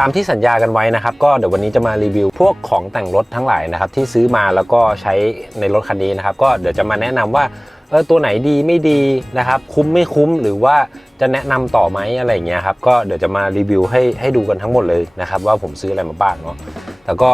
ตามที่สัญญากันไว้นะครับ ก็เดี๋ยววันนี้จะมารีวิวพวกของแต่งรถทั้งหลายนะครับ ที่ซื้อมาแล้วก็ใช้ในรถคันนี้นะครับ ก็เดี๋ยวจะมาแนะนำว่าเออตัวไหนดีไม่ดีนะครับ คุ้มไม่คุ้มหรือว่าจะแนะนำต่อไหมอะไรเงี้ยครับก็เดี๋ยวจะมารีวิวให้ให้ดูกันทั้งหมดเลยนะครับ ว่าผมซื้ออะไรมาบ้างเนาะแต่ก็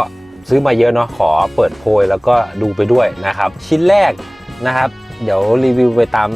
ซื้อมาเยอะเนาะขอเปิดโพยแล้วก็ดูไปด้วยนะครับ ชิ้นแรกนะครับ เดี๋ยวรีวิวไปตาม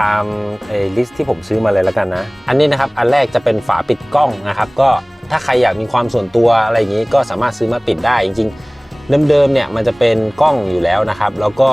ตามไอ้ลิสต์ที่ผมซื้อมาเลยแล้วกันนะ อันนี้นะครับอันแรกจะเป็นฝาปิดกล้องนะครับ ก็ ถ้าใครอยากมีความส่วนตัวอะไรอย่างนี้ก็สามารถซื้อมาปิดได้จริงๆเดิมๆเนี่ยมันจะเป็นกล้องอยู่แล้วนะครับ แล้วก็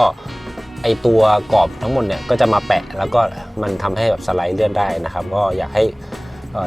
ไอตัวกรอบทั้งหมดเนี่ยก็จะมาแปะแล้วก็มันทำให้แบบสไลด์เลื่อนได้นะครับ ก็อยากให้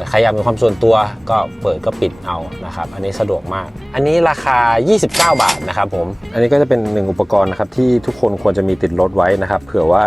ใครอยากมีความส่วนตัวก็เปิดก็ปิดเอานะครับ อันนี้สะดวกมาก อันนี้ราคา 29 บาทนะครับผม อันนี้ก็จะเป็นหนึ่งอุปกรณ์นะครับที่ทุกคนควรจะมีติดรถไว้นะครับ เผื่อว่า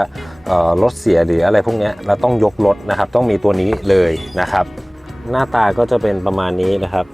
รถเสียหรืออะไรพวกนี้เราต้องยกรถนะครับ ต้องมีตัวนี้เลยนะครับ หน้าตาก็จะเป็นประมาณนี้นะครับ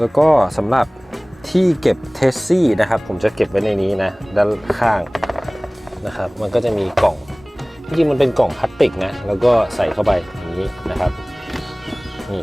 แล้วก็สำหรับที่เก็บเทสซี่นะครับ ผมจะเก็บไว้ในนี้นะ ด้านข้างนะครับ มันก็จะมีกล่องจริงมันเป็นกล่องพลาสติกนะ แล้วก็ใส่เข้าไปอย่างนี้นะครับนี่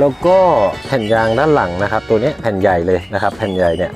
แล้วก็แผ่นยางด้านหลังนะครับ ตัวนี้แผ่นใหญ่เลยนะครับ แผ่นใหญ่เนี่ย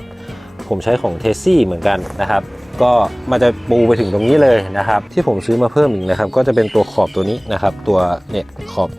ผมใช้ของเทสซี่เหมือนกันนะครับ ก็มันจะปูไปถึงตรงนี้เลยนะครับ ที่ผมซื้อมาเพิ่มอีกนะครับ ก็จะเป็นตัวขอบตัวนี้นะครับ ตัวเนี่ยขอบ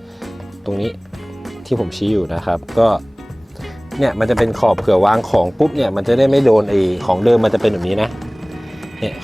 ตรงนี้ที่ผมชี้อยู่นะครับ ก็เนี่ยมันจะเป็นขอบเผื่อวางของปุ๊บเนี่ยมันจะได้ไม่โดนไอ้ของเดิมมันจะเป็นแบบนี้นะเนี่ย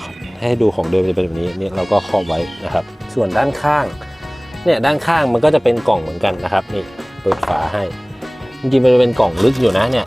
ให้ดูของเดิมจะเป็นแบบนี้เนี่ยเราก็ครอบไว้นะครับ ส่วนด้านข้างเนี่ยด้านข้างมันก็จะเป็นกล่องเหมือนกันนะครับนี่เปิดฝาให้จริงๆมันจะเป็นกล่องลึกอยู่นะเนี่ย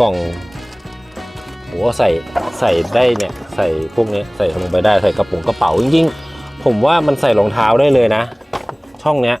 กล่องโหใส่ ใส่ได้เนี่ยใส่พวกนี้ใส่ลงไปได้ใส่กระปุกกระเป๋าจริงๆ ผมว่ามันใส่รองเท้าได้เลยนะ ช่องเนี้ย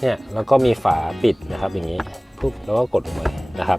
เนี่ยแล้วก็มีฝาปิดนะครับอย่างนี้ปุ๊บแล้วก็กดลงไปนะครับ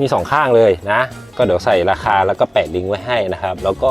มีสองข้างเลยนะ ก็เดี๋ยวใส่ราคาแล้วก็แปะลิงก์ไว้ให้นะครับ แล้วก็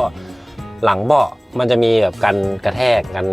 หลังเบาะมันจะมีแบบกันกระแทกกัน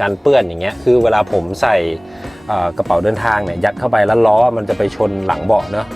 กันเปื้อนอย่างเงี้ยคือเวลาผมใส่กระเป๋าเดินทางเนี่ยยัดเข้าไปแล้วล้อมันจะไปชนหลังเบาะเนาะ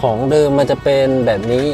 ของเดิมมันจะเป็นแบบนี้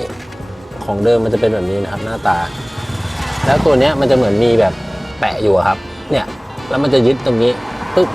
ของเดิมมันจะเป็นแบบนี้นะครับหน้าตา แล้วตัวเนี้ยมันจะเหมือนมีแบบแปะอยู่ครับ เนี่ยแล้วมันจะยึดตรงนี้ปึ๊บ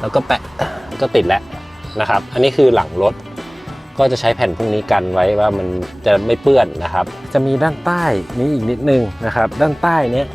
แล้วก็แปะก็ติดแล้วนะครับ อันนี้คือหลังรถก็จะใช้แผ่นพวกนี้กันไว้ว่ามันจะไม่เปื้อนนะครับ จะมีด้านใต้นี้อีกนิดนึงนะครับ ด้านใต้เนี้ย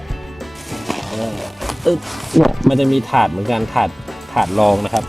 ตึ๊บเนี่ยมันจะมีถาดเหมือนกันถาดถาดรองนะครับ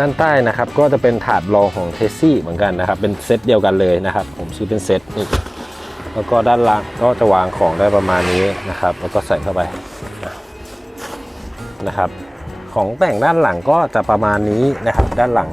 ด้านใต้นะครับก็จะเป็นถาดรองของเทสซี่เหมือนกันนะครับ เป็นเซตเดียวกันเลยนะครับ ผมซื้อเป็นเซตนี่แล้วก็ด้านล่างก็จะวางของได้ประมาณนี้นะครับ แล้วก็ใส่เข้าไปนะครับ ของแต่งด้านหลังก็จะประมาณนี้นะครับ ด้านหลัง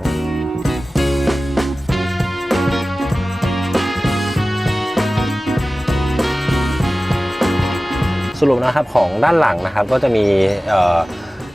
สรุปนะครับของด้านหลังนะครับก็จะมีเอ่อ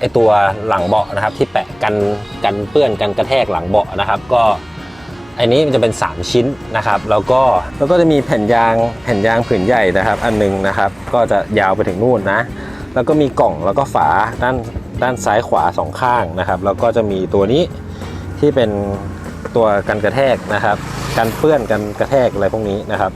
ไอตัวหลังเบาะนะครับ ที่แปะกันกันเปื้อนกันกระแทกหลังเบาะนะครับ ก็อันนี้มันจะเป็น 3 ชิ้นนะครับ แล้วก็แล้วก็จะมีแผ่นยางแผ่นยางผืนใหญ่นะครับ อันหนึงนะครับ ก็จะยาวไปถึงนู่นนะ แล้วก็มีกล่องแล้วก็ฝาด้านด้านซ้ายขวาสองข้างนะครับ แล้วก็จะมีตัวนี้ที่เป็นตัวกันกระแทกนะครับกันเปื้อนกันกระแทกอะไรพวกนี้นะครับ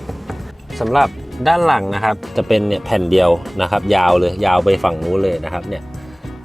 สำหรับด้านหลังนะครับจะเป็นเนี่ยแผ่นเดียวนะครับ ยาวเลยยาวไปฝั่งนู้นเลยนะครับเนี่ย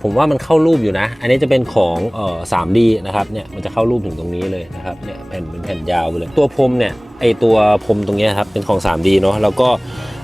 ผมว่ามันเข้ารูปอยู่นะ อันนี้จะเป็นของเอ่อ 3D นะครับ เนี่ยมันจะเข้ารูปถึงตรงนี้เลยนะครับ เนี่ยแผ่นเป็นแผ่นยาวไปเลย ตัวพรมเนี่ยไอตัวพรมตรงนี้ครับเป็นของ 3D เนาะ แล้วก็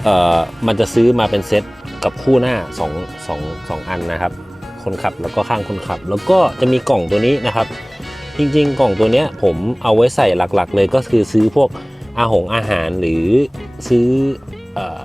เอ่อมันจะซื้อมาเป็นเซตกับคู่หน้า2 2 2อันนะครับ คนขับแล้วก็ข้างคนขับ แล้วก็จะมีกล่องตัวนี้นะครับ จริงๆ กล่องตัวเนี้ยผมเอาไว้ใส่หลักๆ เลยก็คือซื้อพวกอาหงอาหารหรือซื้อเอ่อ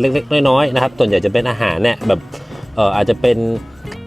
เล็กๆน้อยๆนะครับส่วนใหญ่จะเป็นอาหารเนี่ยแบบเอ่ออาจจะเป็น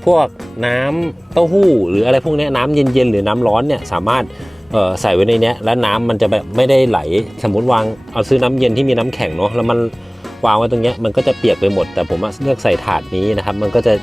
พวกน้ำเต้าหู้ หรืออะไรพวกนี้น้ำเย็นๆหรือน้ำร้อนเนี่ยสามารถใส่ไว้ในนี้แล้วน้ำมันจะแบบไม่ได้ไหล สมมติวางเอาซื้อน้ำเย็นที่มีน้ำแข็งเนาะแล้วมันวางไว้ตรงนี้มันก็จะเปียกไปหมด แต่ผมเลือกใส่ถาดนี้นะครับ มันก็จะ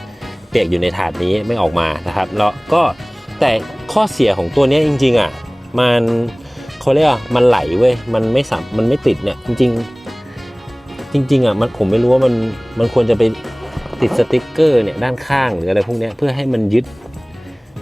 เปียกอยู่ในถาดนี้ไม่ออกมานะครับแล้วก็แต่ข้อเสียของตัวนี้จริงๆอะมันเขาเรียกว่ามันไหลเว้ยมันไม่สามมันไม่ติดเนี่ยจริง ๆ จริงๆอะมันผมไม่รู้ว่ามันมันควรจะไป ติดสติกเกอร์เนี่ยด้านข้างหรืออะไรพวกนี้เพื่อให้มันยึด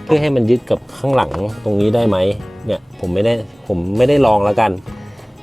เพื่อให้มันยึดกับข้างหลังตรงนี้ได้ไหมเนี่ยผมไม่ได้ผมไม่ได้ลองแล้วกัน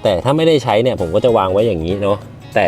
แต่ถ้าไม่ได้ใช้เนี่ยผมก็จะวางไว้อย่างนี้เนาะแต่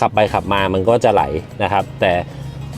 ขับไปขับมามันก็จะไหลนะครับ แต่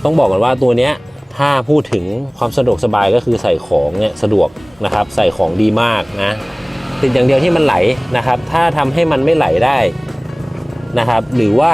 ต้องบอกกันว่าตัวเนี้ยถ้าพูดถึงความสะดวกสบายก็คือใส่ของเนี่ยสะดวกนะครับ ใส่ของดีมากนะติดอย่างเดียวที่มันไหลนะครับ ถ้าทำให้มันไม่ไหลได้นะครับ หรือว่า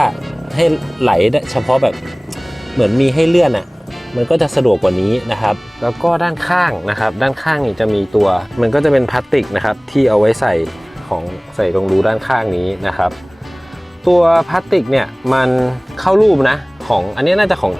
ให้ไหลเฉพาะแบบ เหมือนมีให้เลื่อนอะ่ะมันก็จะสะดวกกว่านี้นะครับ แล้วก็ด้านข้างนะครับ ด้านข้างนี่จะมีตัว มันก็จะเป็นพลาสติกนะครับที่เอาไว้ใส่ของใส่ตรงรูด้านข้างนี้นะครับ ตัวพลาสติกเนี่ยมันเข้ารูปนะของอันนี้น่าจะของ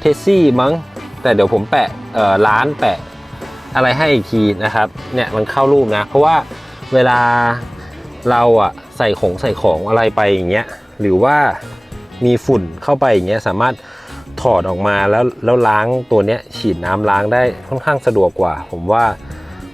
เทสซี่มั้ง แต่เดี๋ยวผมแปะเอ่อร้านแปะอะไรให้อีกทีนะครับเนี่ยมันเข้ารูปนะ เพราะว่าเวลาเราอะใส่ของใส่ของอะไรไปอย่างเงี้ยหรือว่ามีฝุ่นเข้าไปอย่างเงี้ยสามารถ ถอดออกมาแล้วแล้วล้างตัวเนี้ยฉีดน้ำล้างได้ค่อนข้างสะดวกกว่า ผมว่า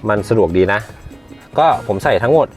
มันสะดวกดีนะ ก็ผมใส่ทั้งหมด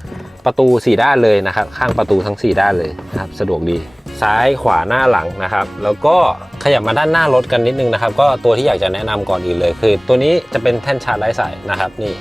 ประตู 4 ด้านเลยนะครับ ข้างประตูทั้ง 4 ด้านเลยนะครับ สะดวกดี ซ้ายขวาหน้าหลังนะครับ แล้วก็ขยับมาด้านหน้ารถกันนิดนึงนะครับ ก็ตัวที่อยากจะแนะนำก่อนอื่นเลย คือ ตัวนี้จะเป็นแท่นชาร์จไร้สายนะครับนี่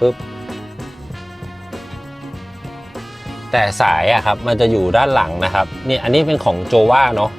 ปึ๊บแต่สายอะครับมันจะอยู่ด้านหลังนะครับนี่อันนี้เป็นของโจว่าเนาะ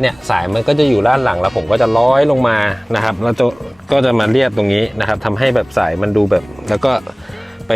เนี่ยสายมันก็จะอยู่ด้านหลังแล้วผมก็จะร้อยลงมานะครับ แล้วจะก็จะมาเรียบตรงนี้นะครับทำให้แบบสายมันดูแบบ แล้วก็ไป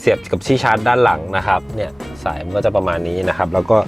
เสียบกับที่ชาร์จด้านหลังนะครับ เนี่ยสายมันก็จะประมาณนี้นะครับ แล้วก็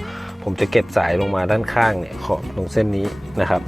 ผมจะเก็บสายลงมาด้านข้างเนี่ยขอบตรงเส้นนี้นะครับ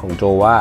ของโจว่า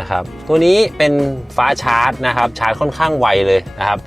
นะครับตัวนี้เป็นฟ้าชาร์จนะครับ ชาร์จค่อนข้างไวเลยนะครับ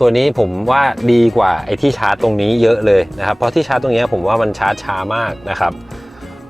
ตัวนี้ผมว่าดีกว่าไอ้ที่ชาร์จตรงนี้เยอะเลยนะครับ เพราะที่ชาร์จตรงนี้ผมว่ามันชาร์จช้ามากนะครับ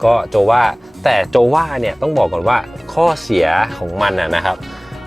ก็โจว่าแต่โจว่าเนี่ยต้องบอกก่อนว่าข้อเสียของมันนะนะครับ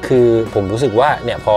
คือผมรู้สึกว่าเนี่ยพอ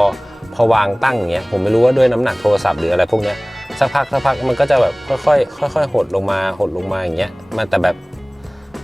พอวางตั้งอย่างเงี้ยผมไม่รู้ว่าด้วยน้ำหนักโทรศัพท์หรืออะไรพวกเนี้ยสักพักสักพักมันก็จะแบบค่อยๆค่อยๆหดลงมาหดลงมาอย่างเงี้ยมันแต่แบบ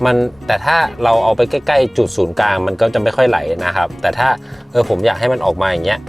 มันแต่ถ้าเราเอาไปใกล้ๆจุดศูนย์กลางมันก็จะไม่ค่อยไหลนะครับ แต่ถ้าเออผมอยากให้มันออกมาอย่างเงี้ย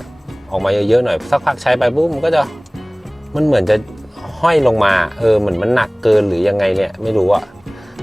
ออกมาเยอะๆหน่อยสักพักใช้ไปปุ๊บมันก็จะมันเหมือนจะห้อยลงมา เออเหมือนมันหนักเกินหรือยังไงเนี่ยไม่รู้อะ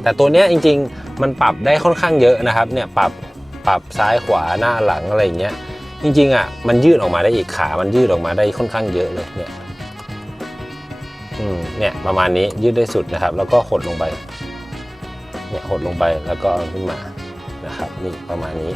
แต่ตัวเนี้ยจริง ๆ มันปรับได้ค่อนข้างเยอะนะครับเนี่ยปรับปรับซ้ายขวาหน้าหลังอะไรอย่างเงี้ยจริงๆอะมันยืดออกมาได้อีกขา มันยืดออกมาได้ค่อนข้างเยอะเลยเนี่ยอืมเนี่ยประมาณนี้ยืดได้สุดนะครับ แล้วก็หดลงไปเนี่ยหดลงไปแล้วก็เอาขึ้นมานะครับนี่ประมาณนี้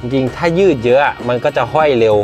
จริงๆถ้ายืดเยอะอะมันก็จะห้อยเร็ว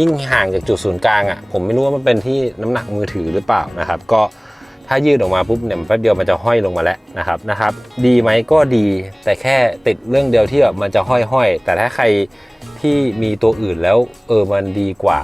ยิ่งห่างจากจุดศูนย์กลางอะผมไม่รู้ว่ามันเป็นที่น้ำหนักมือถือหรือเปล่านะครับ ก็ ถ้ายืดออกมาปุ๊บเนี่ยแป๊บเดียวมันจะห้อยลงมาแล้วนะครับนะครับ ดีไหมก็ดีแต่แค่ติดเรื่องเดียวที่แบบมันจะห้อยๆแต่ถ้าใครที่มีตัวอื่นแล้วเออมันดีกว่า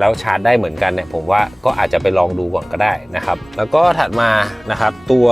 แล้วชาร์จได้เหมือนกันเนี่ยผมว่าก็อาจจะไปลองดูก่อนก็ได้นะครับ แล้วก็ถัดมานะครับตัว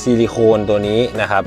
ซิลิโคนตัวนี้นะครับ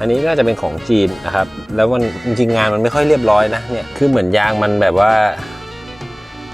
อันนี้น่าจะเป็นของจีนนะครับ แล้วมันจริงๆงานมันไม่ค่อยเรียบร้อยนะเนี่ยคือเหมือนยางมันแบบว่า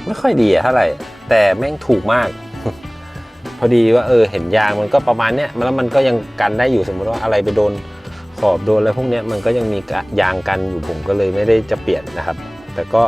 ไม่ค่อยดีอะเท่าไหร่ แต่แม่งถูกมาก พอดีว่าเออเห็นยางมันก็ประมาณเนี้ยแล้วมันก็ยังกันได้อยู่สมมติว่าอะไรไปโดนขอบโดนอะไรพวกเนี้ยมันก็ยังมียางกันอยู่ผมก็เลยไม่ได้จะเปลี่ยนนะครับ แต่ก็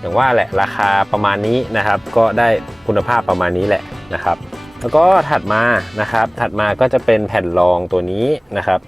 อย่างว่าแหละราคาประมาณนี้นะครับ ก็ได้คุณภาพประมาณนี้แหละนะครับ แล้วก็ถัดมานะครับ ถัดมาก็จะเป็นแผ่นรองตัวนี้นะครับ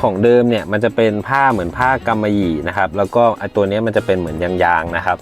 ของเดิมเนี่ยมันจะเป็นผ้าเหมือนผ้ากำมะหยี่นะครับ แล้วก็ไอตัวเนี้ยมันจะเป็นเหมือนยางๆนะครับ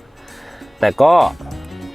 แต่ก็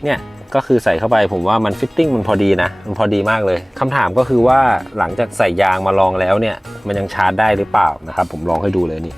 เนี่ย ก็คือใส่เข้าไปผมว่ามันฟิตติ้งมันพอดีนะ มันพอดีมากเลยคำถามก็คือว่าหลังจากใส่ยางมาลองแล้วเนี่ย มันยังชาร์จได้หรือเปล่านะครับ ผมลองให้ดูเลยนี่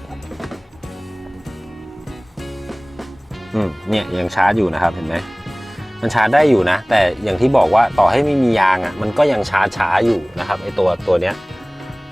อืมเนี่ยยังชาร์จอยู่นะครับเห็นไหมมันชาร์จได้อยู่นะ แต่อย่างที่บอกว่าต่อให้ไม่มียางอะ มันก็ยังชาร์จช้าอยู่นะครับไอตัวตัวเนี้ย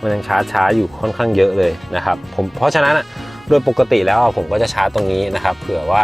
มันยังชาร์จช้าอยู่ค่อนข้างเยอะเลยนะครับ ผมเพราะฉะนั้นอะโดยปกติแล้วผมก็จะชาร์จตรงนี้นะครับ เผื่อว่า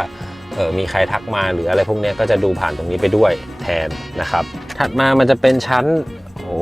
ออมีใครทักมาหรืออะไรพวกนี้ก็จะดูผ่านตรงนี้ไปด้วยแทนนะครับ ถัดมามันจะเป็นชั้นโอ้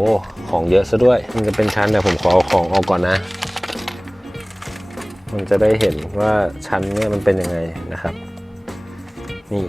ของเยอะซะด้วย มันจะเป็นชั้นเดี๋ยผมขอเอาของออกก่อนนะ มันจะได้เห็นว่าชั้นเนี่ยมันเป็นยังไงนะครับนี่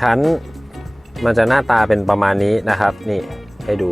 ชั้นมันจะหน้าตาเป็นประมาณนี้นะครับ นี่ให้ดู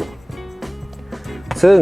ซึ่ง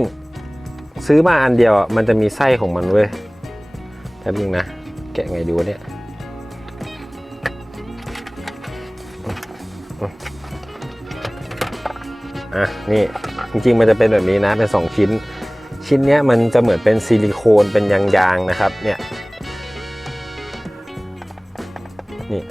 ซื้อมาอันเดียวมันจะมีไส้ของมันเว้ยแป๊บนึงนะ แกะไงดูเนี่ย นี่จริงๆมันจะเป็นแบบนี้นะเป็น 2 ชิ้น ชิ้นเนี้ยมันจะเหมือนเป็นซิลิโคนเป็นยางๆนะครับเนี่ยนี่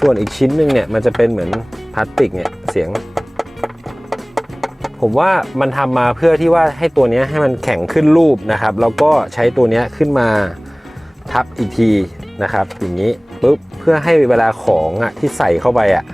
ส่วนอีกชิ้นหนึ่งเนี่ยมันจะเป็นเหมือนพลาสติกเนี่ยเสียง ผมว่ามันทำมาเพื่อที่ว่าให้ตัวเนี้ยให้มันแข็งขึ้นรูปนะครับ แล้วก็ใช้ตัวเนี้ยขึ้นมาทับอีกทีนะครับ อย่างนี้ปุ๊บเพื่อให้เวลาของอะที่ใส่เข้าไปอะ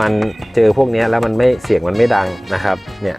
มันเจอพวกนี้แล้วมันไม่เสียงมันไม่ดังนะครับเนี่ย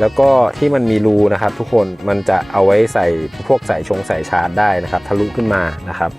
แล้วก็ที่มันมีรูนะครับ ทุกคนมันจะเอาไว้ใส่พวกสายชงสายชาร์จได้นะครับ ทะลุขึ้นมานะครับ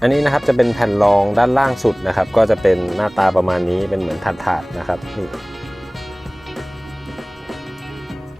อันนี้นะครับจะเป็นแผ่นรองด้านล่างสุดนะครับ ก็จะเป็นหน้าตาประมาณนี้เป็นเหมือนถาดๆนะครับนี่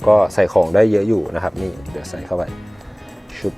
ก็ใส่ของได้เยอะอยู่นะครับ นี่เดี๋ยวใส่เข้าไปชุบ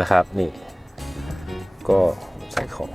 นะครับนี่ ก็ใส่ของ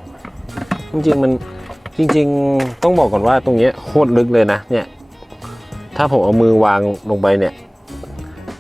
จริงๆมันจริง ๆ ต้องบอกก่อนว่าตรงเนี้ยโคตรลึกเลยนะเนี่ย ถ้าผมเอามือวางลงไปเนี่ย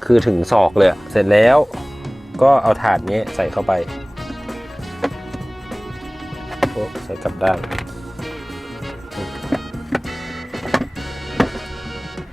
คือถึงศอกเลยเสร็จแล้วก็เอาถาดนี้ใส่เข้าไปโอ้ใส่กลับด้าน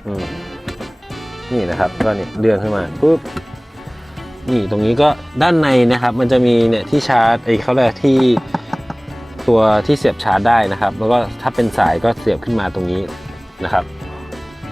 อืมนี่นะครับก็นี่เลื่อนขึ้นมาปุ๊บนี่ตรงนี้ก็ด้านในนะครับ มันจะมีเนี่ยที่ชาร์จไอ้เขาเรียกที่ ตัวที่เสียบชาร์จได้นะครับ แล้วก็ถ้าเป็นสายก็เสียบขึ้นมาตรงนี้นะครับ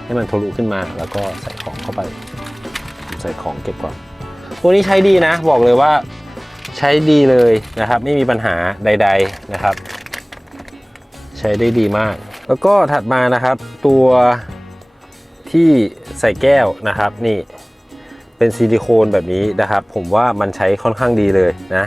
ให้มันทะลุขึ้นมาแล้วก็ใส่ของเข้าไป ใส่ของเก็บก่อนตัวนี้ใช้ดีนะ บอกเลยว่าใช้ดีเลยนะครับ ไม่มีปัญหาใด ๆนะครับ ใช้ได้ดีมาก แล้วก็ถัดมานะครับ ตัวที่ใส่แก้วนะครับนี่เป็นซิลิโคนแบบนี้นะครับ ผมว่ามันใช้ค่อนข้างดีเลยนะ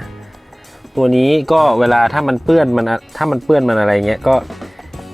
ตัวนี้ก็เวลาถ้ามันเปื้อนมันถ้ามันเปื้อนมันอะไรเงี้ยก็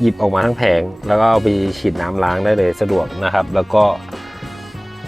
หยิบออกมาทั้งแผง แล้วก็เอาไปฉีดน้ำล้างได้เลยสะดวกนะครับ แล้วก็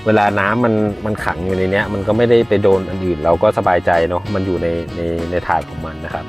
เวลาน้ำมันมันขังอยู่ในเนี้ยมันก็ไม่ได้ไปโดนอันอื่น เราก็สบายใจเนาะมันอยู่ในในในถาดของมันนะครับ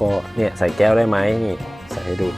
ก็เนี่ยใส่แก้วได้ไหมนี่ใส่ให้ดู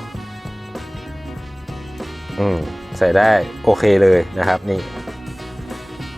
อืมใส่ได้โอเคเลยนะครับ นี่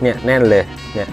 เนี่ยแน่นเลย เนี่ย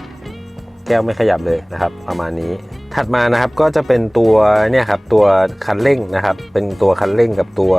แก้วไม่ขยับเลยนะครับ ประมาณนี้ ถัดมานะครับก็จะเป็นตัวเนี่ยครับตัวคันเร่งนะครับ เป็นตัวคันเร่งกับตัว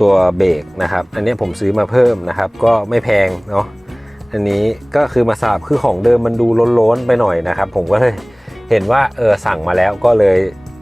ตัวเบรกนะครับ อันนี้ผมซื้อมาเพิ่มนะครับ ก็ไม่แพงเนาะอันนี้ก็คือมาสาบคือของเดิมมันดูล้นๆไปหน่อยนะครับ ผมก็เลยเห็นว่าเออสั่งมาแล้วก็เลย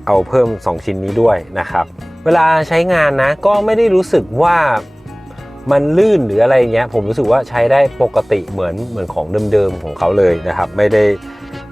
เอาเพิ่ม 2 ชิ้นนี้ด้วยนะครับ เวลาใช้งานนะก็ไม่ได้รู้สึกว่ามันลื่นหรืออะไรเงี้ยผมรู้สึกว่าใช้ได้ปกติเหมือนเหมือนของเดิมๆของเขาเลยนะครับ ไม่ได้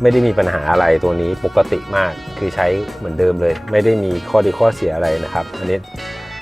ไม่ได้มีปัญหาอะไรตัวนี้ปกติมากคือใช้เหมือนเดิมเลย ไม่ได้มีข้อดีข้อเสียอะไรนะครับ อันนี้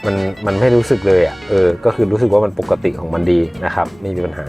มันมันไม่รู้สึกเลยอะเออก็คือรู้สึกว่ามันปกติของมันดีนะครับ ไม่มีปัญหา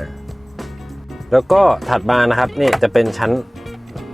แล้วก็ถัดมานะครับนี่จะเป็นชั้น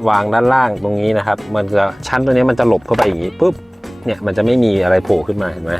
วางด้านล่างตรงนี้นะครับ มันจะชั้นตัวนี้มันจะหลบเข้าไปอย่างนี้ปุ๊บเนี่ยมันจะไม่มีอะไรโผล่ขึ้นมาเห็นไหม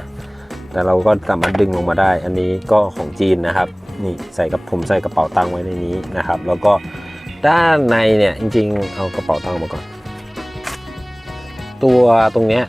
แต่เราก็สามารถดึงลงมาได้ อันนี้ก็ของจีนนะครับ นี่ใส่กับผมใส่กระเป๋าตังค์ไว้ในนี้นะครับ แล้วก็ ด้านในเนี่ยจริงๆ เอากระเป๋าตังค์มาก่อน ตัวตรงเนี้ย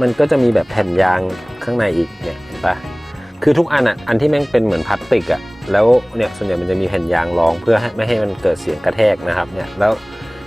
มันก็จะมีแบบแผ่นยางข้างในอีกเนี่ยเห็นปะคือทุกอันอะอันที่แม่งเป็นเหมือนพลาสติกอะแล้วเนี่ยส่วนใหญ่มันจะมีแผ่นยางรองเพื่อให้ไม่ให้มันเกิดเสียงกระแทกนะครับเนี่ยแล้ว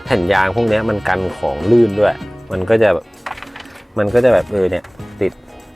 แผ่นยางพวกนี้มันกันของลื่นด้วย มันก็จะแบบมันก็จะแบบเออเนี่ยติด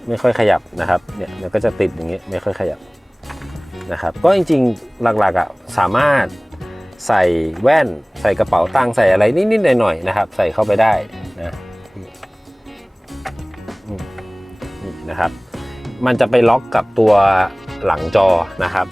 ไม่ค่อยขยับนะครับเนี่ยมันก็จะติดอย่างเงี้ยไม่ค่อยขยับนะครับก็จริงๆหลักๆอะสามารถ ใส่แว่น ใส่กระเป๋าตังค์ใส่อะไรนิดๆหน่อยๆนะครับ ใส่เข้าไปได้นะนี่นี่นะครับ มันจะไปล็อกกับตัวหลังจอนะครับ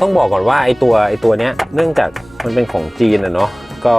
ต้องบอกก่อนว่าไอตัวไอตัวเนี้ยเนื่องจากมันเป็นของจีนอะเนาะก็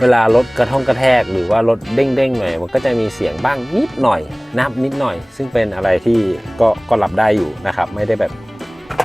เวลารถกระท่องกระแทกหรือว่ารถเด้งๆหน่อยมันก็จะมีเสียงบ้างนิดหน่อยนับนิดหน่อย ซึ่งเป็นอะไรที่ก็ก็รับได้อยู่นะครับ ไม่ได้แบบ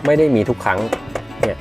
ไม่ได้มีทุกครั้งเนี่ย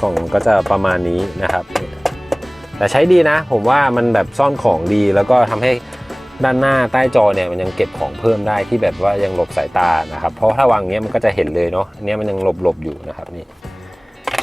ของก็จะประมาณนี้นะครับเนี่ยแต่ใช้ดีนะ ผมว่ามันแบบซ่อนของดีแล้วก็ทำให้ด้านหน้าใต้จอเนี่ยมันยังเก็บของเพิ่มได้ที่แบบว่ายังหลบสายตานะครับ เพราะถ้าวางเงี้ยมันก็จะเห็นเลยเนาะอันเนี้ยมันยังหลบหลบอยู่นะครับนี่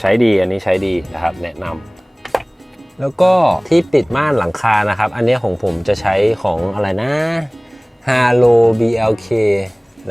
ใช้ดีอันนี้ใช้ดีนะครับ แนะนำแล้วก็ที่ปิดม่านหลังคานะครับ อันเนี้ยของผมจะใช้ของอะไรนะ Halo BLK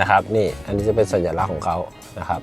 นะครับนี่อันนี้จะเป็นสัญลักษณ์ของเขานะครับ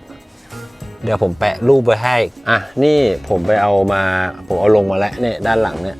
เดี๋ยวผมแปะรูปไว้ให้ อะ นี่ผมไปเอามา ผมเอาลงมาแล้วเนี่ยด้านหลังเนี่ย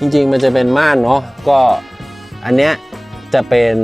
จริงๆมันจะเป็นม่านเนาะ ก็อันเนี้ยจะเป็น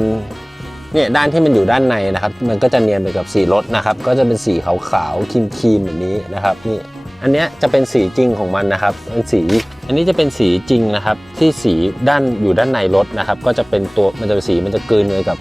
เนี่ยด้านที่มันอยู่ด้านในนะครับ มันก็จะเนียนไปกับสีรถนะครับ ก็จะเป็นสีขาวๆครีมๆแบบนี้นะครับนี่อันเนี้ยจะเป็นสีจริงของมันนะครับเป็นสี อันนี้จะเป็นสีจริงนะครับ ที่สีด้านอยู่ด้านในรถนะครับ ก็จะเป็นตัวมันจะเป็นสีมันจะกลืนเลยกับ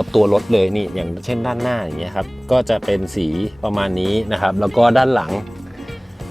กับตัวรถเลยนี่อย่างเช่นด้านหน้าอย่างเงี้ยครับก็จะเป็นสีประมาณนี้นะครับ แล้วก็ด้านหลัง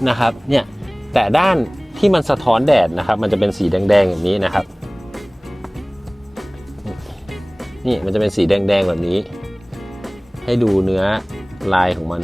นะครับเนี่ยแต่ด้านที่มันสะท้อนแดดนะครับ มันจะเป็นสีแดงๆแบบนี้นะครับ นี่มันจะเป็นสีแดงๆแบบนี้ ให้ดูเนื้อลายของมัน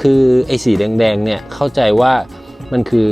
คือไอ้สีแดงๆเนี่ยเข้าใจว่ามันคือ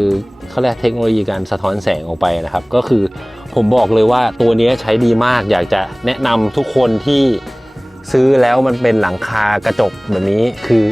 เขาเรียกเทคโนโลยีการสะท้อนแสงออกไปนะครับ ก็คือ ผมบอกเลยว่าตัวนี้ใช้ดีมากอยากจะแนะนำทุกคนที่ซื้อแล้วมันเป็นหลังคากระจกแบบนี้คือ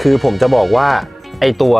คือผมจะบอกว่าไอตัว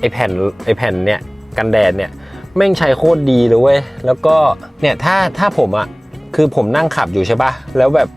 ไอแผ่นไอแผ่นเนี่ยกันแดดเนี่ยแม่งใช้โคตรดีเลยเว้ยแล้วก็เนี่ยถ้าถ้าผมอะคือผมนั่งขับอยู่ใช่ปะแล้วแบบ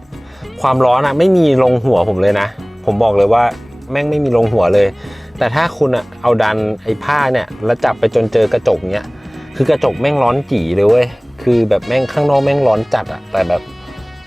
ความร้อนอะไม่มีลงหัวผมเลยนะ ผมบอกเลยว่าแม่งไม่มีลงหัวเลย แต่ถ้าคุณอะเอาดันไอ้ผ้าเนี่ยแล้วจับไปจนเจอกระจกเนี้ย คือกระจกแม่งร้อนจี๋เลยเว้ย คือแบบแม่งข้างนอกแม่งร้อนจัดอะแต่แบบ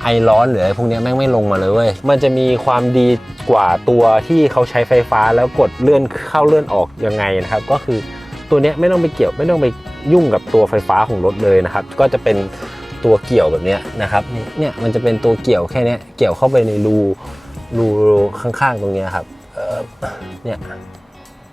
ไอร้อนหรืออะไรพวกนี้แม่งไม่ลงมาเลยเว้ย มันจะมีความดีกว่าตัวที่เขาใช้ไฟฟ้าแล้วกดเลื่อนเข้าเลื่อนออกยังไงนะครับ ก็คือตัวนี้ไม่ต้องไปเกี่ยวไม่ต้องไปยุ่งกับตัวไฟฟ้าของรถเลยนะครับ ก็จะเป็นตัวเกี่ยวแบบนี้นะครับเนี่ยมันจะเป็นตัวเกี่ยวแค่นี้เกี่ยวเข้าไปในรูรูข้างๆตรงนี้ครับเออเนี่ย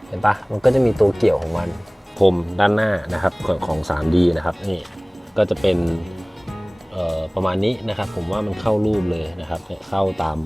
เห็นปะมันก็จะมีตัวเกี่ยวของมัน พรมด้านหน้านะครับของ 3D นะครับนี่ก็จะเป็นประมาณนี้นะครับ ผมว่ามันเข้ารูปเลยนะครับเข้าตาม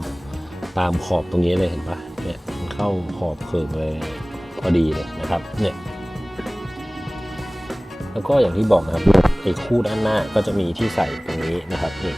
ตามขอบตรงนี้เลยเห็นปะเนี่ยมันเข้าขอบเคิร์เลยพอดีเลยนะครับเนี่ยแล้วก็อย่างที่บอกนะครับไอ้คู่ด้านหน้าก็จะมีที่ใส่ตรงนี้นะครับนี่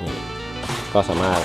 นี่ก็สามารถ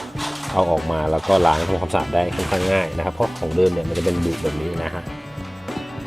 เอาออกมาแล้วก็ล้างทำความสะอาดได้ค่อนข้างง่ายนะครับ เพราะของเดิมเนี่ยมันจะเป็นบุแบบนี้นะฮะ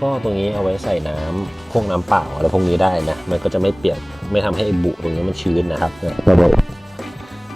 ก็ตรงนี้เอาไว้ใส่น้ำพวกน้ำเปล่าอะไรพวกนี้ได้นะมันก็จะไม่เปียกไม่ทำให้อบุตรงนี้มันชื้นนะครับเนี่ย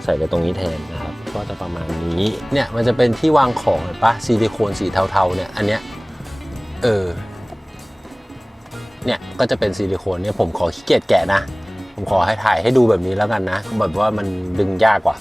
ใส่ไปตรงนี้แทนนะครับ ก็จะประมาณนี้เนี่ยมันจะเป็นที่วางของเห็นปะซิลิโคนสีเทาๆเนี่ยอันเนี้ยเออเนี่ยก็จะเป็นซิลิโคนเนี่ยผมขอขี้เกียจแกะนะ ผมขอให้ถ่ายให้ดูแบบนี้แล้วกันนะแบบว่ามันดึงยากกว่า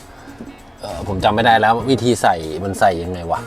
เออผมจำไม่ได้แล้ววิธีใส่มันใส่ยังไงวะ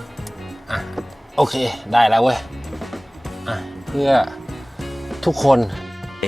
อะโอเคได้แล้วเว้ย อะเพื่อทุกคน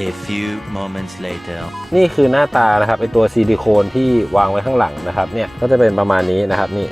A few moments later. นี่คือหน้าตานะครับไอตัวซิลิโคนที่วางไว้ข้างหลังนะครับ เนี่ยก็จะเป็นประมาณนี้นะครับนี่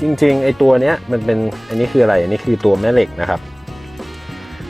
จริงๆไอตัวเนี้ยมันเป็นอันนี้คืออะไรอันนี้คือตัวแม่เหล็กนะครับ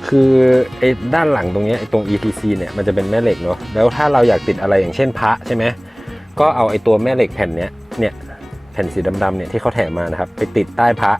คือไอด้านหลังตรงเนี้ยไอตรง ETC เนี่ยมันจะเป็นแม่เหล็กเนาะแล้วถ้าเราอยากติดอะไรอย่างเช่นพระใช่ไหมก็เอาไอตัวแม่เหล็กแผ่นเนี้ยเนี่ยแผ่นสีดำๆเนี่ยที่เขาแถมมานะครับ ไปติดใต้พระ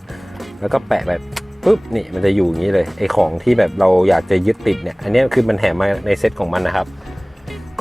แล้วก็แปะแบบ ปุ๊บนี่มันจะอยู่อย่างนี้เลยไอของที่แบบเราอยากจะยึดติดเนี่ยอันนี้คือมันแถมมาในเซ็ตของมันนะครับ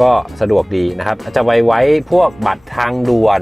ก็สะดวกดีนะครับจะไว้ไว้พวกบัตรทางด่วน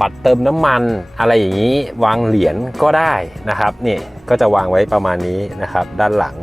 บัตรเติมน้ำมันอะไรอย่างนี้วางเหรียญก็ได้นะครับนี่ก็จะวางไว้ประมาณนี้นะครับ ด้านหลัง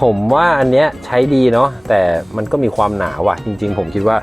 ผมว่าอันเนี้ยใช้ดีเนาะแต่มันก็มีความหนาว่ะ จริง ๆ ผมคิดว่า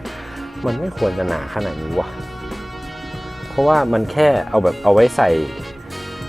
มันไม่ควรจะหนาขนาดนี้ว่ะ เพราะว่ามันแค่เอาแบบเอาไว้ใส่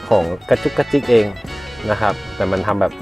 ของกระจุกกระจิกเอง นะครับ แต่มันทำแบบ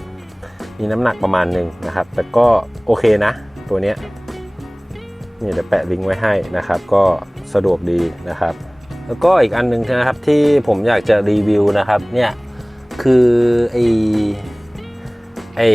มีน้ำหนักประมาณหนึ่งนะครับ แต่ก็โอเคนะตัวเนี้ยนี่เดี๋ยวแปะลิงก์ไว้ให้นะครับ ก็สะดวกดีนะครับ แล้วก็อีกอันหนึงนะครับที่ผมอยากจะรีวิวนะครับเนี่ยคือไอไอ้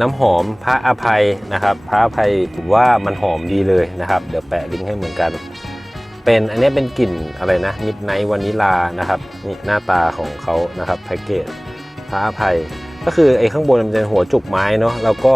น้ำหอมพระอภัยนะครับ พระอภัยผมว่ามันหอมดีเลยนะครับ เดี๋ยวแปะลิงก์ให้เหมือนกัน เป็นอันนี้เป็นกลิ่นอะไรนะมิดไนท์วานิลานะครับนี่หน้าตาของเขานะครับแพ็กเกจ พระอภัย ก็คือไอ้ข้างบนมันจะหัวจุกไม้เนาะแล้วก็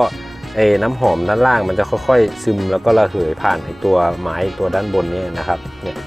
ไอ้น้ำหอมด้านล่างมันจะค่อยๆ ซึมแล้วก็ระเหยผ่านไอ้ตัวไม้ตัวด้านบนนี้นะครับเนี่ย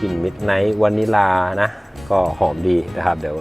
กลิ่นมิดไนท์วานิลานะ ก็หอมดีนะครับ เดี๋ยว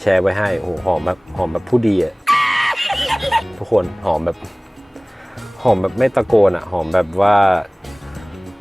แชร์ไว้ให้โอ้โหหอมแบบหอมแบบผู้ดีอะทุกคนหอมแบบ หอมแบบไม่ตะโกนอะหอมแบบว่า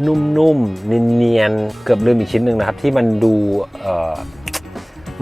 นุ่มๆเนียนๆเกือบลืมอีกชิ้นหนึ่งนะครับ ที่มันดูเอ่อ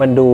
มันดู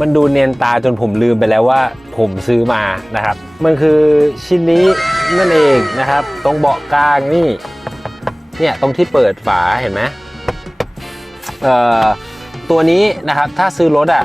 มันดูเนียนตาจนผมลืมไปแล้วว่าผมซื้อมานะครับ มันคือชิ้นนี้นั่นเองนะครับ ตรงเบาะกลางนี่ เนี่ยตรงที่เปิดฝาเห็นไหมเอ่อตัวนี้นะครับถ้าซื้อรถอะ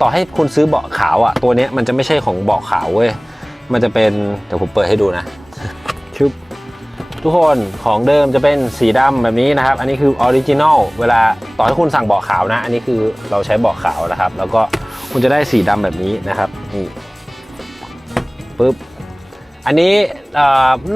ต่อให้คุณซื้อเบาะขาวอะตัวเนี้ยมันจะไม่ใช่ของเบาะขาวเว้ยมันจะเป็นเดี๋ยวผมเปิดให้ดูนะชึบทุกคนของเดิมจะเป็นสีดำแบบนี้นะครับ อันนี้คือออริจินอลเวลาต่อให้คุณสั่งเบาะขาวนะ อันนี้คือเราใช้เบาะขาวนะครับ แล้วก็ คุณจะได้สีดำแบบนี้นะครับนี่ปึ๊บอันนี้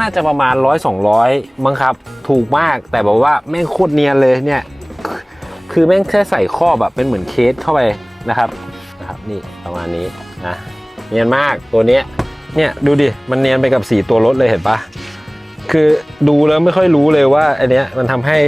น่าจะประมาณร้อยสองร้อยมั้งครับ ถูกมากแต่บอกว่าแม่งโคตรเนียนเลยเนี่ย คือแม่งแค่ใส่ครอบแบบเป็นเหมือนเคสเข้าไปนะครับนะครับ นี่ประมาณนี้นะเนียนมากตัวเนี้ยเนี่ยดูดิมันเนียนไปกับสีตัวรถเลยเห็นปะคือดูแล้วไม่ค่อยรู้เลยว่าอันเนี้ยมันทำให้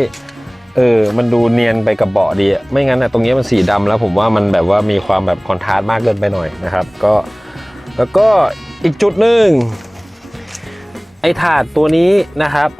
เออ มันดูเนียนไปกับเบาะดีอะไม่งั้นอะตรงนี้มันสีดำแล้วผมว่ามันแบบว่ามีความแบบคอนทราสต์มากเกินไปหน่อยนะครับ ก็แล้วก็อีกจุดหนึ่งไอ้ถาดตัวนี้นะครับ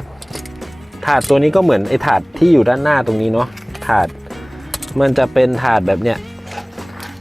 ถาดตัวนี้ก็เหมือนไอ้ถาดที่อยู่ด้านหน้าตรงนี้เนาะถาดมันจะเป็นถาดแบบเนี้ย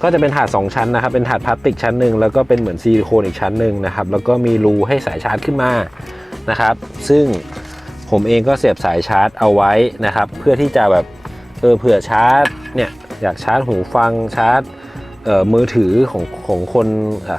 ก็จะเป็นถาด2ชั้นนะครับ เป็นถาดพลาสติกชั้นหนึ่งแล้วก็เป็นเหมือนซิลิโคนอีกชั้นหนึ่งนะครับ แล้วก็มีรูให้สายชาร์จขึ้นมานะครับ ซึ่ง ผมเองก็เสียบสายชาร์จเอาไว้นะครับ เพื่อที่จะแบบเออเผื่อชาร์จเนี่ยอยากชาร์จหูฟังชาร์จเอ่อมือถือของของคน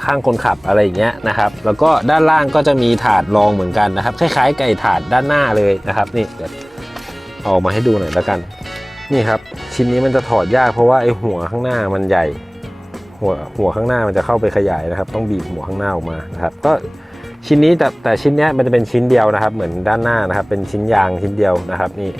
ข้างคนขับอะไรอย่างเงี้ยนะครับ แล้วก็ด้านล่างก็จะมีถาดรองเหมือนกันนะครับ คล้ายๆไก่ถาดด้านหน้าเลยนะครับ นี่เดี๋ยวอออกมาให้ดูหน่อยแล้วกัน นี่ครับ ชิ้นนี้มันจะถอดยากเพราะว่าไอ้หัวข้างหน้ามันใหญ่ หัวหัวข้างหน้ามันจะเข้าไปขยายนะครับ ต้องบีบหัวข้างหน้าออกมานะครับ ก็ ชิ้นนี้แต่แต่ชิ้นนี้มันจะเป็นชิ้นเดียวนะครับ เหมือนด้านหน้านะครับ เป็นชิ้นยางชิ้นเดียวนะครับนี่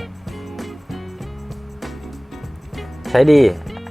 ใช้ดี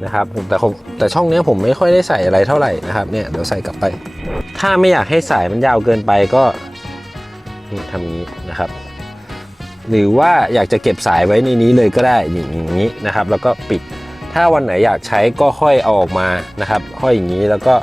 นะครับแต่ผมแต่ช่องนี้ผมไม่ค่อยได้ใส่อะไรเท่าไหร่นะครับเนี่ยเดี๋ยวใส่กลับไป ถ้าไม่อยากให้สายมันยาวเกินไปก็นี่ทำนี้นะครับ หรือว่าอยากจะเก็บสายไว้ในนี้เลยก็ได้อย่างนี้นะครับ แล้วก็ปิด ถ้าวันไหนอยากใช้ก็ค่อยเอาออกมานะครับห้อยอย่างนี้แล้วก็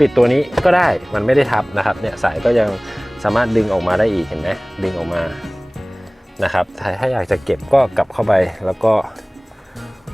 ปิดตัวนี้ก็ได้มันไม่ได้ทับนะครับเนี่ยสายก็ยังสามารถดึงออกมาได้อีกเห็นไหมดึงออกมานะครับถ้าอยากจะเก็บก็กลับเข้าไปแล้วก็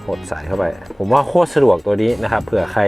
หดสายเข้าไป ผมว่าโคตรสะดวกตัวนี้นะครับเผื่อใคร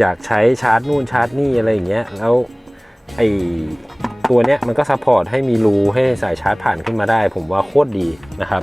อยากใช้ชาร์จนู่นชาร์จนี่อะไรอย่างเงี้ยแล้วไอตัวเนี้ยมันก็ซัพพอร์ตให้มีรูให้สายชาร์จผ่านขึ้นมาได้ ผมว่าโคตรดีนะครับ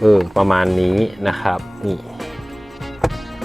เออประมาณนี้นะครับนี่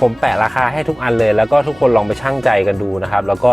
ผมแปะราคาให้ทุกอันเลย แล้วก็ทุกคนลองไปชั่งใจกันดูนะครับ แล้วก็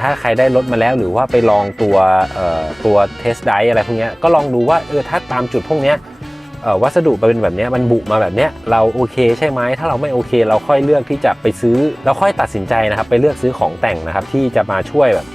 ถ้าใครได้รถมาแล้วหรือว่าไปลองตัวตัวเทสไดอะไรพวกนี้ก็ลองดูว่าเออถ้าตามจุดพวกนี้วัสดุมันเป็นแบบนี้มันบุมาแบบนี้เราโอเคใช่ไหมถ้าเราไม่โอเค เราค่อยเลือกที่จะไปซื้อเราค่อยตัดสินใจนะครับ ไปเลือกซื้อของแต่งนะครับ ที่จะมาช่วยแบบ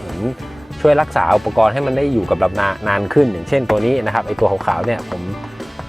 ช่วยรักษาอุปกรณ์ให้มันได้อยู่กับเรานานานขึ้น อย่างเช่นตัวนี้นะครับไอตัวขาวๆเนี่ยผม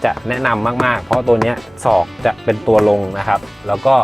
จะแนะนำมากๆ เพราะตัวนี้ศอกจะเป็นตัวลงนะครับ แล้วก็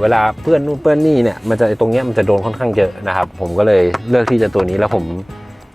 เวลาเพื่อนนู่นเพื่อนนี่เนี่ยมันจะตรงเนี้ยมันจะโดนค่อนข้างเยอะนะครับ ผมก็เลยเลือกที่จะตัวนี้แล้วผม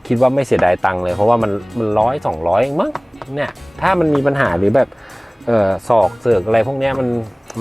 คิดว่าไม่เสียดายตังค์เลย เพราะว่ามันมันร้อยสองร้อยเองมั้งเนี่ยถ้ามันมีปัญหาหรือแบบเออศอกเสือกอะไรพวกเนี้ยมัน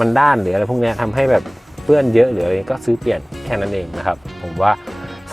มันด้านหรืออะไรพวกเนี้ยทำให้แบบเปื้อนเยอะหรืออะไรก็ซื้อเปลี่ยนแค่นั้นเองนะครับ ผมว่า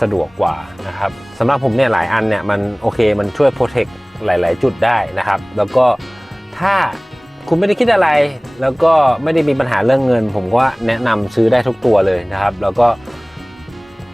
สะดวกกว่านะครับสำหรับผมเนี่ยหลายอันเนี่ยมันโอเคมันช่วยโปรเทคหลาย ๆ จุดได้นะครับ แล้วก็ถ้า คุณไม่ได้คิดอะไร แล้วก็ไม่ได้มีปัญหาเรื่องเงิน ผมก็แนะนำซื้อได้ทุกตัวเลยนะครับ แล้วก็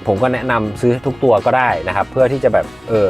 ผมก็แนะนำซื้อทุกตัวก็ได้นะครับ เพื่อที่จะแบบเออ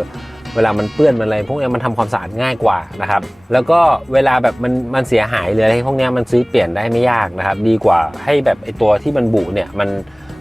เวลามันเปื้อนมันอะไรพวกเนี้ยมันทำความสะอาดง่ายกว่านะครับ แล้วก็เวลาแบบมันมันเสียหายเลยออะไรพวกเนี้ยมันซื้อเปลี่ยนได้ไม่ยากนะครับ ดีกว่าให้แบบไอตัวที่มันบุเนี่ยมัน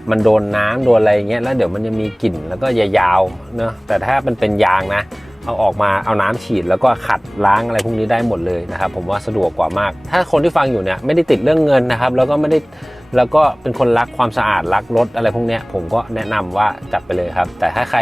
มันโดนน้ำโดนอะไรอย่างเงี้ยแล้วเดี๋ยวมันจะมีกลิ่นแล้วก็ยาวๆเนอะแต่ถ้ามันเป็นยางนะ เอาออกมาเอาน้ำฉีดแล้วก็ขัดล้างอะไรพวกนี้ได้หมดเลยนะครับ ผมว่าสะดวกกว่ามาก ถ้าคนที่ฟังอยู่เนี่ยไม่ได้ติดเรื่องเงินนะครับ แล้วก็ไม่ได้แล้วก็เป็นคนรักความสะอาดรักรถอะไรพวกนี้ผมก็แนะนำว่าจับไปเลยครับ แต่ถ้าใคร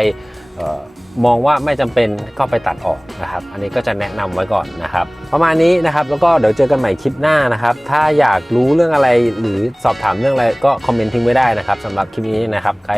ออมองว่าไม่จำเป็นก็ไปตัดออกนะครับ อันนี้ก็จะแนะนำไว้ก่อนนะครับ ประมาณนี้นะครับแล้วก็เดี๋ยวเจอกันใหม่คลิปหน้านะครับ ถ้าอยากรู้เรื่องอะไรหรือสอบถามเรื่องอะไรก็คอมเมนต์ทิ้งไว้ได้นะครับสำหรับคลิปนี้นะครับ ใคร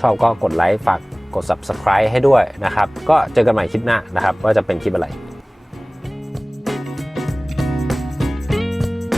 ชอบก็กดไลค์ฝาก กด subscribe ให้ด้วยนะครับ ก็เจอกันใหม่คลิปหน้านะครับ ว่าจะเป็นคลิปอะไร